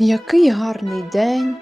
Який гарний день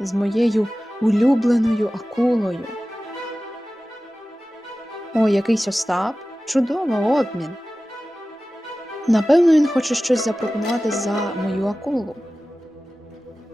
з моєю улюбленою акулою. О, якийсь Остап. Чудово, обмін. Напевно, він хоче щось запропонувати за мою акулу.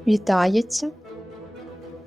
Вітається.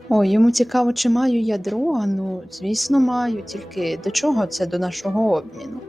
О, йому цікаво, чи маю я друга. Ну, звісно, маю, тільки до чого це до нашого обміну?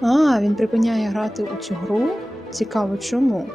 А, він припиняє грати у цю гру? Цікаво, чому?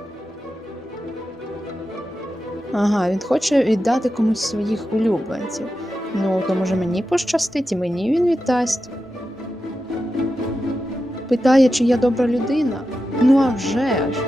Ага, він хоче віддати комусь своїх улюбленців. Ну, то може мені пощастить і мені він віддасть. Питає, чи я добра людина. Ну а вже ж.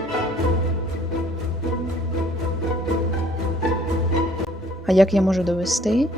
А як я можу довести?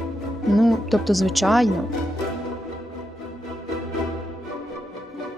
Ну, тобто, звичайно.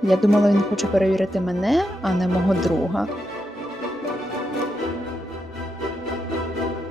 Я думала, він хоче перевірити мене, а не мого друга.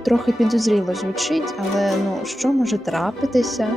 Трохи підозріло звучить, але ну, що може трапитися?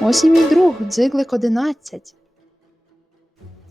Ось і мій друг, дзиглик 11.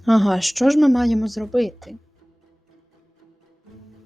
Ага, що ж ми маємо зробити?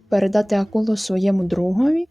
Передати акулу своєму другові?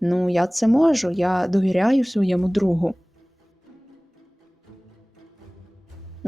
Ну, я це можу, я довіряю своєму другу.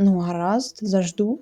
Ну, гаразд, зажду.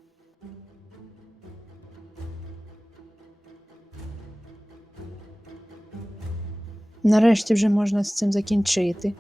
Нарешті вже можна з цим закінчити.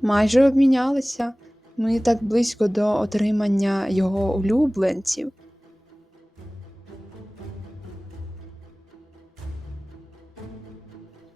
Майже обмінялися. Ми так близько до отримання його улюбленців.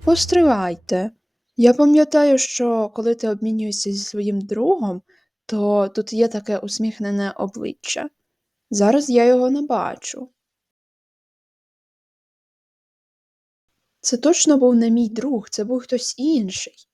Постривайте. Я пам'ятаю, що коли ти обмінюєшся зі своїм другом, то тут є таке усміхнене обличчя. Зараз я його не бачу. Це точно був не мій друг, це був хтось інший.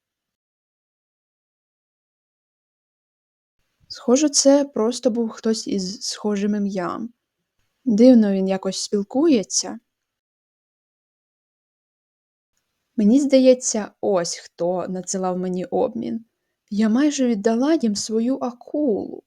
Схоже, це просто був хтось із схожим ім'ям. Дивно він якось спілкується. Мені здається, ось хто надсилав мені обмін. Я майже віддала їм свою акулу.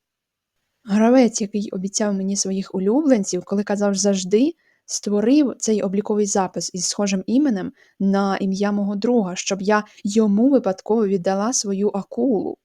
Гравець, який обіцяв мені своїх улюбленців, коли казав завжди, створив цей обліковий запис із схожим іменем на ім'я мого друга, щоб я йому випадково віддала свою акулу.